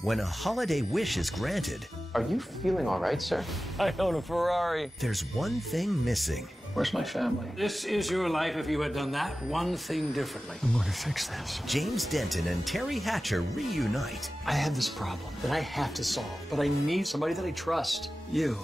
When a holiday wish is granted, Are you feeling all right, sir? I own a Ferrari. there's one thing missing. Where's my family? This is your life if you had done that one thing differently. I'm going to fix this. James Denton and Teri Hatcher reunite. I have this problem that I have to solve, but I need somebody that I trust. You.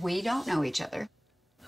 We don't know each other.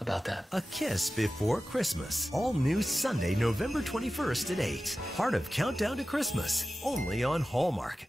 About that. A Kiss Before Christmas. All new Sunday, November 21st at 8. Part of Countdown to Christmas. Only on Hallmark.